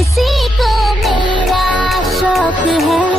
किसी को मेरा शौक है।